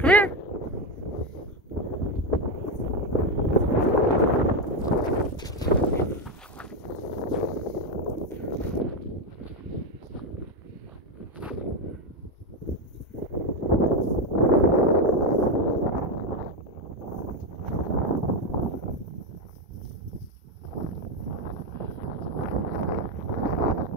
Come here.